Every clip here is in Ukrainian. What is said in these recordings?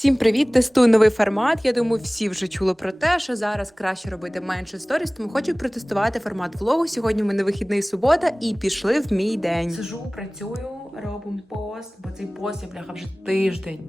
Всім привіт! Тестую новий формат. Я думаю, всі вже чули про те, що зараз краще робити менше сторіс, тому хочу протестувати формат влогу. Сьогодні в мене вихідний субота і пішли в мій день. Сижу, працюю, робимо пост, бо цей пост я бляха вже тиждень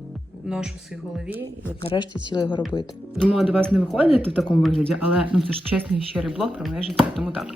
ношу в своїй голові, і от нарешті ціла його робити. Думала до вас не виходити в такому вигляді, але ну це ж чесний щирий блог про моє життя. Тому так.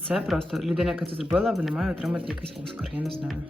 Це просто людина, яка це зробила, вона має отримати якийсь оскар, я не знаю.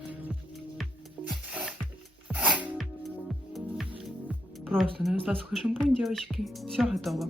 Просто нанесла сухий шампунь, дівчатки. Все готово.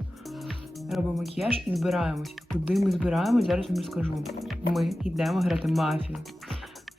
Робимо макіяж і збираємось. Куди ми збираємось, зараз вам розкажу. Ми йдемо грати мафію.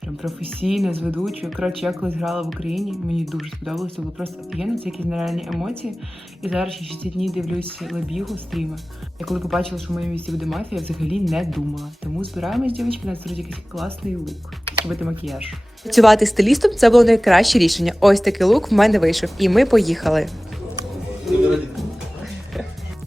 Прям професійно, з ведучою. Коротше, я колись грала в Україні, мені дуже сподобалося. Це було просто офігенно, це якісь нереальні емоції. І зараз ще 6 днів дивлюсь лебігу стріми. Я коли побачила, що в моєму місці буде мафія, взагалі не думала. Тому збираємось, дівчатки, у нас зробить якийсь класний лук. Робити макіяж. Працювати стилістом це було найкраще рішення. Ось такий лук в мене вийшов, і ми поїхали.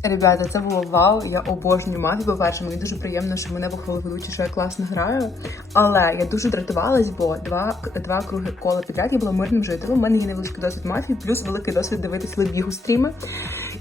Ребята, це було вау. Я обожнюю мафію. По-перше, мені дуже приємно, що мене похвалили ведучі, що я класно граю. Але я дуже дратувалась, бо два, два круги кола підряд я була мирним жителем. У мене є невеличкий досвід мафії, плюс великий досвід дивитися лебігу стріми.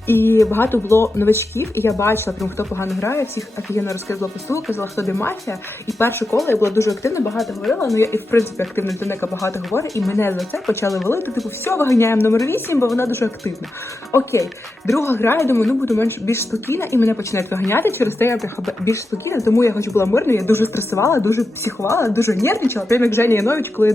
І багато було новачків, і я бачила, прям хто погано грає, всіх офігенно розказувала посту, казала, хто де мафія. І перше коло я була дуже активна, багато говорила. Ну я і в принципі активна людина, яка багато говорить, і мене за це почали валити. Типу, все, виганяємо номер 8, бо вона дуже активна. Окей, друга гра, я думаю, ну буду менш більш спокійна, і мене починають виганяти. Через те я більш спокійна, тому я хоч була мирною, я дуже стресувала, дуже психувала, дуже нервничала. Прямо як Женя Янович, коли я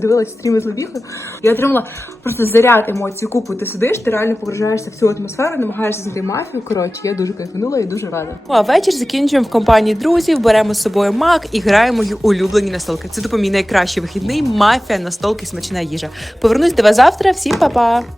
дивилась стріми з Лобіхою, я отримала просто заряд емоцій. Купу ти сидиш, ти реально погружаєшся в цю атмосферу, намагаєшся знайти мафію. Коротше, я дуже кайфанула і дуже рада. Ну, а вечір закінчуємо в компанії друзів, беремо з собою мак і граємо мої улюблені настолки. Це тупо мій найкращий вихідний мафія, настолки, смачна їжа. Повернусь до вас завтра. Всім па-па!